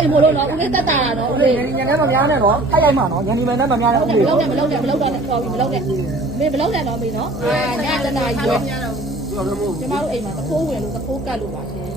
အိမ်မို့လို့နော်ဦးလေးတက်တာလားနော်ဦးဦးလေးလေးညနေမများနဲ့နော်ထိုက်ရိုက်မှာနော်ညနေမနဲ့မများနဲ့ဦးမလေးလုံးနဲ့မလုံးနဲ့မလုံးနဲ့ပေါ်ပြီမလုံးနဲ့မေမလုံးနဲ့တော့မေနော်အာညတနာကြီးရောကျမတို့အိမ်မှာသခိုးဝင်လို့သခိုးကတ်လို့ပါရှင်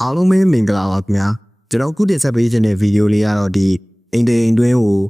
အားလုံးပဲမင်္ဂလာပါခင်ဗျာကျွန်တော်ခုတင်ဆက်ပေးခြင်းတဲ့ဗီဒီယိုလေးကတော့ဒီအိမ်တိန်အတွင်းကို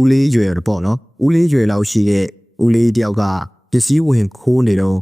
ဦးလေးရွယ်တော့ပေါ့နော်ဦးလေးရွယ်လောက်ရှိတဲ့ဦးလေးတယောက်ကပစ္စည်းဝင်ခိုးနေတော့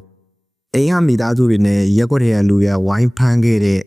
အိမ်ကမိသားစုတွေနဲ့ရက်ွက်တွေကလူတွေကဝိုင်းဖမ်းခဲ့တဲ့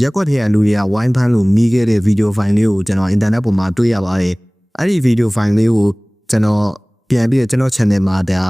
ရက်ွက်တွေကလူတွေကဝိုင်းဖမ်းလို့မိခဲ့တဲ့ဗီဒီယိုဖိုင်လေးကိုကျွန်တော်အင်တာနက်ပေါ်မှာတွေ့ရပါတယ်အဲ့ဒီဗီဒီယိုဖိုင်လေးကိုကျွန်တော်ပြန်ပြီးတော့ကျွန်တော် channel မှာဒါ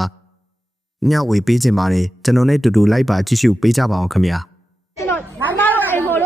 ညဝေပေးခြင်းပါတယ်ကျွန်တော်နဲ့တူတူလိုက်ပါကြည့်ရှုပေးကြပါအောင်ခင်ဗျာ ကျွန်တော်မမတို့အိမ်မို့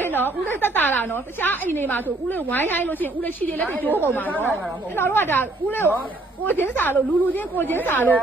လို့နော်ဦးလေးနော်ဦးလေးတက်တာလားနော်တခြားအိမ်တွေမှာဆိုဦးလေးဝိုင်းတိုင်းလို့ချင်းဦးလေးရှိတယ်လက်တွေကျိုးကုန်ပါနော်ကျွန်တော်တို့ကဒါဦးလေးကိုကိုချင်းစာလို့လူလူချင်းကိုချင်းစာလို့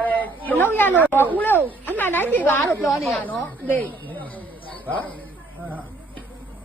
မလုပ်ရလို့ဦးလေးကိုအမှန်တိုင်းဖြေပါလို့ပြောနေတာနော်ဦးလေး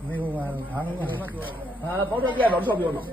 မေဟိုကတော့ဘာလို့လဲဟာဘောက်တော့ပြတော့ဆော့ပြောတော့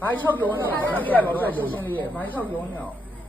ဘာလျှောက်ပြောနေတာဘာပြတော့ဆက်ရှင်းလေးရဲ့ဘာလျှောက်ပြောနေတာ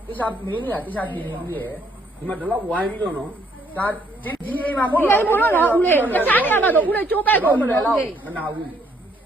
တေချာမင်းနေတာတေချာပြင်နေဦးရဲ့ဒီမှာဒီလောက်ဝိုင်းပြီးတော့နော် ဒါဒီဒီအိမ်မှာမဟုတ်ဒီအိမ်မို့လို့နော်ဦးလေးတခြားနေရာမှာဆိုဦးလေးကျိုးပဲကုန်မလို့ဦးလေးမနာဘူး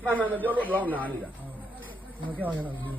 မှန်မှန်မပြောလို့တော့နာနေတာမပြောရတော့ဟုတ်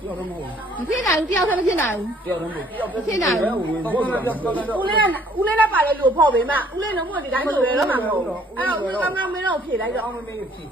ပြောတော့မဟုတ်မဖြစ်နိုင်ဘူးတယောက်တည်းမဖြစ်နိုင်ဘူးပြောတော့မဟုတ်ပြောတော့ဖြစ်နိုင်ဘူးဝင်ဖို့တော့ပြောတော့ဦးလေးကဦးလေးနဲ့ပါလေလို့ဖို့ပဲမဦးလေးလုံးဝဒီတိုင်းဆိုရတော့မှာမဟုတ်ဘူးအဲ့တော့ဦးကောင်းကောင်းမင်းတော့ဖြေလိုက်တော့အောင်မမေးဖြေ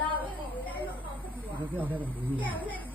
ရောက်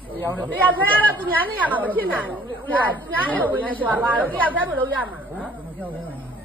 တော့တရားခွဲရတော့သူများနေရမှာမဖြစ်နိုင်ဘူးဦးလေးကသူများနေလို့ဝင်နေဆိုတာပါတော့တရားခွဲမလုပ်ရမှာမ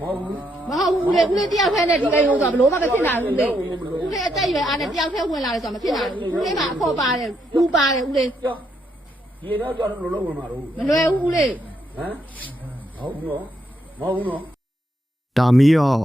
ဟုတ်ဘူးမဟုတ်ဘူးဦးလေးဦးလေးတယောက်တည်းနဲ့ဒီအိမ်ကိုဆိုဘလို့မှမဖြစ်နိုင်ဘူးဦးလေးဦးလေးအသက်အရွယ်အားနဲ့တယောက်တည်းဝင်လာတယ်ဆိုတော့မဖြစ်နိုင်ဘူးဦးလေးမှာအဖို့ပါတယ်လူပါတယ်ဦးလေးပြောဒီတော့ကြောက်လို့လုံးဝင်မှာတော့မလွယ်ဘူးဦးလေးဟမ်ဟုတ်ဘူးနော်မဟုတ်ဘူးနော်ဒါမီတော့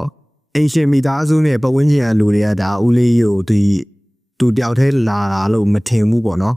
အင်ရှင်မိသားစုနဲ့ပတ်ဝန်းကျင်ကလူတွေကဒါဦးလေးကိုဒီသူတယောက်တည်းလာတာလို့မထင်ဘူးပေါ့နော်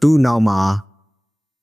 သူ့နောက်မှာ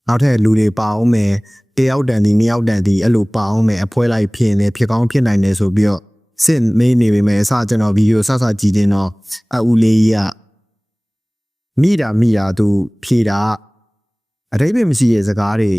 နောက်ထပ်လူတွေပါအောင်မယ်တယောက်တန်ဒီနှစ်ယောက်တန်ဒီအဲ့လိုပါအောင်မယ်အဖွဲလိုက်ဖြစ်နေဖြစ်ကောင်းဖြစ်နိုင်တယ်ဆိုပြီးတော့စစ်မေးနေပေမဲ့အစကျွန်တော်ဗီဒီယိုဆဆကြည့်တင်တော့အဦးလေးကြီးကမိတာမိတာသူဖြေတာအတိတ်ပဲမရှိရဲ့စကားတွေ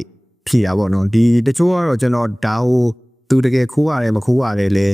ဖြေတာပေါ့နော်ဒီတချို့ကတော့ကျွန်တော်ဒါဟိုသူတကယ်ခိုးရတယ်မခိုးရတယ်လဲ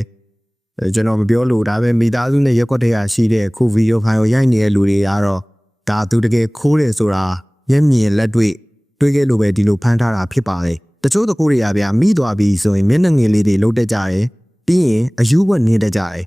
အဲကျွန်တော်မပြောလို့ဒါပဲမိသားစုနဲ့ရက်ွက်တဲ့ရရှိတဲ့ခုဗီဒီယိုဖိုင်ကိုရိုက်နေတဲ့လူတွေကတော့ ဒါသူတကယ်ခိုးတယ်ဆိုတာမျက်မြင်လက်တွေ့တွေ့ခဲ့လို့ပဲဒီလိုဖမ်းထားတာဖြစ်ပါတယ်တချို့တကူတွေကဗျာမိသွားပြီဆိုရင်မျက်နှာငယ်လေးတွေလုတ်တက်ကြတယ်ပြီးရင်အယူဘွက်နေတက်ကြတယ်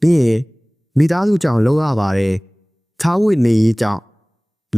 ပြီးရင်မိသားစုကြောင့်လောက်ရပါတယ်သားဝိနေရေးကြောင့်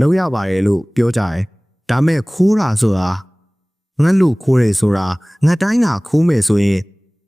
လောက်ရပါတယ်လို့ပြောကြတယ်ဒါမဲ့ခိုးတာဆိုတာငတ်လို့ခိုးတယ်ဆိုတာငတ်တိုင်းကခိုးမယ်ဆိုရင်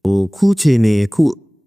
ဟိုခုချေနေခု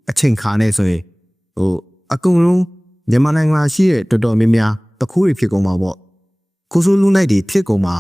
အချိန်ခါနေဆိုရင်ဟိုအကုန်လုံးမြန်မာနိုင်ငံမှာရှိတဲ့တော်တော်များများ တခိုးတွေဖြစ်ကုန်မှာပေါ့ကိုစိုးလူလိုက်တွေဖြစ်ကုန်မှာ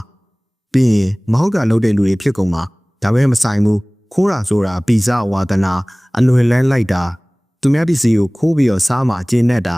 ပြီးရင်မဟုတ်တာလုပ်တဲ့လူတွေဖြစ်ကုန်မှာဒါပဲမဆိုင်ဘူးခိုးတာဆိုတာပီဇာဝါဒနာအလွယ်လန်းလိုက်တာသူများပစ္စည်းကိုခိုးပြီးတော့စားမှကျင်းနဲ့တာ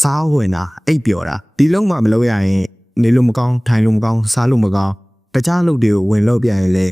စားဝင်တာအိပ်ပျော်တာဒီလုံးမှမလုပ်ရရင်နေလို့မကောင်းထိုင်လို့မကောင်းစားလို့မကောင်းတခြားအလုပ်တွေကိုဝင်လုပ်ပြန်ရင်လေ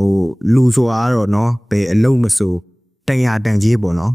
ဟိုလူဆိုတာကတော့နော်ဘယ်အလုပ်မဆိုတန်ရာတန်ကြီးပေါ့နော်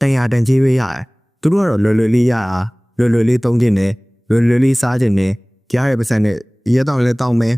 တန်ရာတန်ကြီးပဲရတယ်သူတို့ကတော့လွယ်လွယ်လေးရတာ လွယ်လွယ်လေးသုံးခြင်းနဲ့လွယ်လွယ်လေးစားခြင်းနဲ့ကြားရပစံနဲ့ရဲတောင်လည်းတောင်းမယ်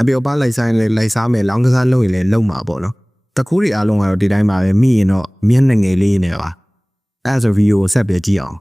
အပြောပါလိုက်ဆိုင်လည်းလိုက်စားမယ်လောင်းကစားလုပ်ရင်လည်းလုပ်မှာပေါ့နော်တကူတွေအားလုံးကတော့ဒီတိုင်းပါပဲမိရင်တော့မျက်နှာငယ်လေးနေပါအဲ့ဆိုဗီဒီယိုဆက်ပြကြည့်အောင်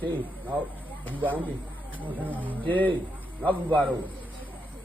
ကျေးနောက်ဘူပါဦးကျေးနောက်ဘူပါတော့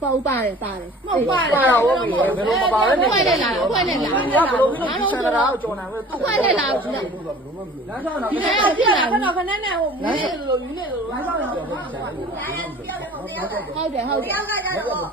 ပေါ့ပါတယ်ပါတယ်မဟုတ်ပါပါတော့ဘယ်လိုမပါလဲအခွင့်နဲ့လာအခွင့်နဲ့လာဘယ်လိုဘယ်လိုဆက်ကြတာကိုကြော်နေပဲအခွင့်နဲ့လာဘူးလားဘူးကဘယ်လိုမှမလုပ်လမ်းကြောင်းတော့ဒီထဲကဖြစ်လာခဏခဏနဲ့ဟိုမင်းနေလို့ယူနေလို့လမ်းကြောင်းတော့ဟုတ်တယ်ဟုတ်တယ်ယောက်ကကြတော့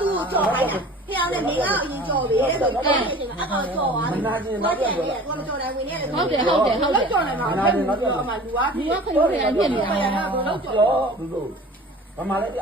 သူ့ကိုကြော်လိုက်တာဖျောင်းနဲ့နေကအရင်ကြော်ပြီဆိုတော့အဲ့ဒါအကောင်ကြော်သွားပြီတော့တယ်လေကိုမကြော်နိုင်ဝင်နေတယ်ဟုတ်တယ်ဟုတ်တယ်ဟုတ်တယ်ကြော်နေမှာအဲ့လိုပြောမှာလူကဒီကခရိုးတွေအဖြစ်နေတာဘယ်လိုကြော်ပြော ဘူးလို့ဘာမှလည်းပြ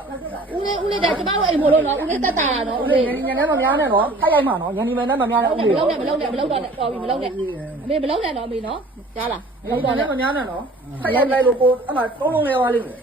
ဦးလေးဦးလေးဒါကျမတို့အိမ်မို့လို့နော်ဦးလေးတက်တာလားနော်ဦးလေးညနေမများနဲ့နော်ထိုက်ရိုက်မှာနော်ညနေမနဲ့မများနဲ့ဦးလေးမလုံးနဲ့မလုံးနဲ့မလုံးနဲ့ပေါ်ပြီမလုံးနဲ့အမေမလုံးနဲ့တော့အမေနော်ကြားလားမညလုံးတော့နေနဲ့မများနဲ့နော်ထိုက်ရိုက်လိုက်လို့ကိုအဲ့မှာသုံးလုံးလဲသွားလိမ့်မယ်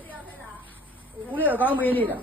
ဦးလေးအကောင်းမေးနေတာ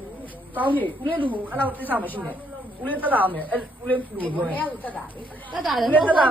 ကောင်းပြီဦးလေးလူအဲ့လောက်သစ္စာမရှိနဲ့ ဦးလေးတက်တာမယ်အဲ့ဦးလေးလူပြောရင်တက်တာလည်းမဟုတ်ဘူးလား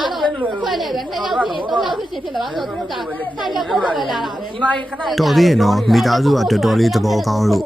တော့ခွဲနေပဲနှစ်ယောက်ဖြစ်သုံးယောက်ဖြစ်ဖြစ်မှာပါဆိုတော့သူကဆိုင်ရကိုပဲလာတာပဲဒီမှာခဏတော်သေးရဲ့နော်မိသားစုကတော်တော်လေးသဘောကောင်းလို့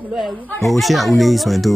ဟိုရှေ့ကဦးလေးဆိုရင်သူ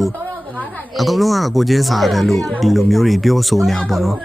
အကုန်လုံးကကိုချင်းစားတယ်လို့ဒီလိုမျိုးတွေပြောဆိုနေတာပေါ့နော်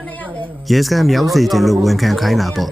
ရဲစကန်မြောက်စေတယ်လို့ဝန်ခံခိုင်းတာပေါ့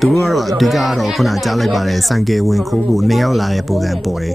သူတို့ကတော့အဓိကကတော့ခုနကြားလိုက်ပါတယ်စံကေဝင်ခိုးဖို့နှစ်ယောက်လာတဲ့ပုံစံပေါ်တယ်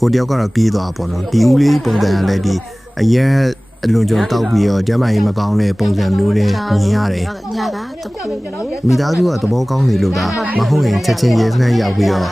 ကိုတယောက်ကတော့ပြေးသွားပေါ့နော်ဒီဦးလေးပုံစံကလည်းဒီအရက် အလွန်ကြုံတောက်ပြီးတော့ကျမကြီးမကောင်းတဲ့ပုံစံမျိုးတွေမြင်ရတယ်ညာကတခုကိုမိသားစုကသဘောကောင်းနေလို့ဒါမဟုတ်ရင်ချက်ချင်းရဲစခန်းရောက်ပြီးတော့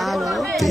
ဒီ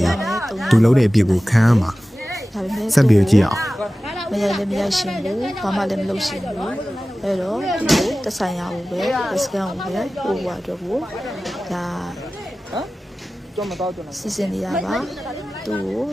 သူလုံးတဲ့အပြစ်ကိုခံရမှာဒါပေမဲ့ဆက်ပြီးကြည့်အောင်မရလည်းမရရှင်ဘူးဘာမှလည်းမလုပ်ရှင်ဘူးအဲ့တော့ဒီကိုတဆိုင်ရအောင်ပဲစကန်ကိုပဲဟိုဘွားအတွက်ကိုဒါနော်ကြောမတော့တော့စီစဉ်နေတာပါသူ့ကို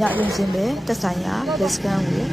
ညရင်းချင်းပဲတဆိုင်ရလက်စကန်ကို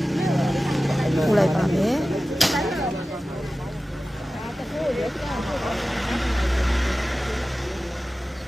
ပို့လိုက်ပါမယ်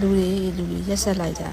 လူတွေလူတွေရက်ဆက်လိုက်တာ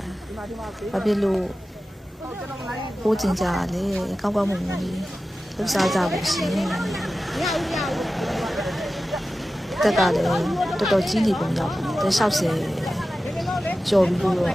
ဘာဖြစ်လို့ပိုးကျင်ကြလဲကောက်ကောက်မှုမှုလေးလှူစားကြဖို့ရှင်တက်ကလည်းတော်တော်ကြီးနေပုံရောက်ပြီတက်60ကျော်ပြီးတော့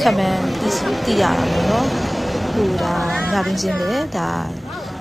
ခက်မှန်းတီးတီးရတာပေါ့နော်ဟိုဒါညပင်းချင်းပဲဒါ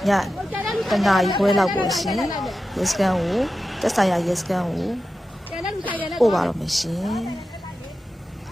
ည တနာရီခွဲလောက်ပေါ့ရှင်ရက်စကန်ကိုတက်ဆိုင်ရရက်စကန်ကိုပို့ပါတော့မယ်ရှင်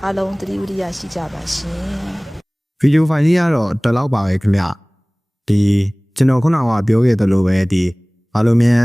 အားလုံးသတိဝိရိယရှိကြပါရှင်ဗီဒီယိုဖိုင်လေးကတော့တလောက်ပါပဲခင်ဗျဒီကျွန်တော်ခုနကပြောခဲ့သလိုပဲဒီဘာလို့မြန်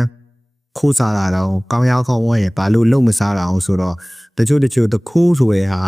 ခိုးစားတာတော့ကောင်းရောက်ကောင်းဝဲရဘာလို့လုံမစားတာအောင်ဆိုတော့တချို့တချို့တခိုးဆိုတဲ့ဟာ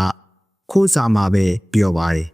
ခိုးစားမှာပဲပြောပါတယ်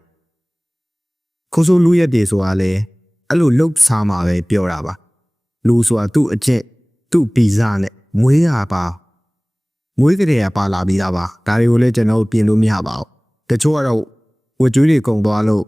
ခိုးဆိုလူရက်တွေဆိုတာလေ အဲ့လိုလုံစားမှာပဲပြောတာပါလူဆိုတာသူ့အကျင့်သူ့ဗီဇနဲ့မွေးတာပါမွေးကလေးကပါလာပြီးသားပါဒါတွေကိုလည်းကျွန်တော်ပြင်လို့မရပါဘူးတချို့ကတော့ဝကြွေးတွေကုံသွားလို့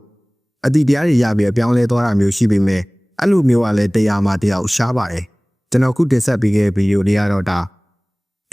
အတိတရားတွေရပြီးအပြောင်းလဲသွားတာမျိုးရှိပေမဲ့အဲ့လိုမျိုးကလည်းတရားမှတရားရှားပါတယ်ကျွန်တော်ခုတင်ဆက်ပေးခဲ့ဗီဒီယိုလေးကတော့ဒါ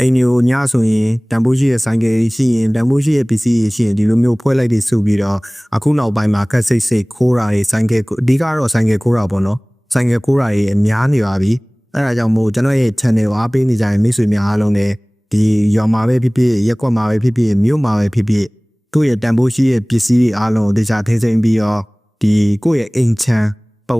အိမ်မျိုးညဆိုရင်တန်ဖိုးရှိရဲ့ဆိုင်ကယ်ရှိရင်တန်ဖိုးရှိရဲ့ပစ္စည်းရှိရင်ဒီလိုမျိုးဖွဲလိုက်တွေစုပြီးတော့အခုနောက်ပိုင်းမှာခက်စိတ်စိတ်ခိုးတာတွေဆိုင်ကယ်အဓိကတော့ဆိုင်ကယ်ခိုးတာပေါ့နော်ဆိုင်ကယ်ခိုးတာတွေအများနေပါပြီအဲ့ဒါကြောင့်မို့ကျွန်တော်ရဲ့ channel ကိုအားပေးနေကြတဲ့မိတ်ဆွေများအားလုံးလည်းဒီရွာမှာပဲဖြစ်ဖြစ်ရက်ကွက်မှာပဲဖြစ်ဖြစ်မြို့မှာပဲဖြစ်ဖြစ်သူ့ရဲ့တန်ဖိုးရှိရဲ့ပစ္စည်းတွေအားလုံးကိုတေချာထိသိမ်းပြီးတော့ဒီကိုယ့်ရဲ့အိမ်ချမ်းပတ်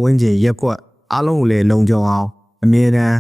ဝန်းကျင်ရက်ကွက်အားလုံးကိုလည်းလုံခြုံအောင်အမြဲတမ်း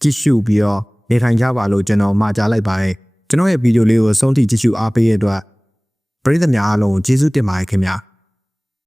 ကြည့်ရှုပြီးတော့ နေထိုင်ကြပါလို့ကျွန်တော်မှာကြားလိုက်ပါတယ်ကျွန်တော်ရဲ့ဗီဒီယိုလေးကိုဆုံးထိကြည့်ရှုအားပေးရတဲ့အတွက်ပရိသတ်များအားလုံးကိုကျေးဇူးတင်ပါတယ်ခင်ဗျာ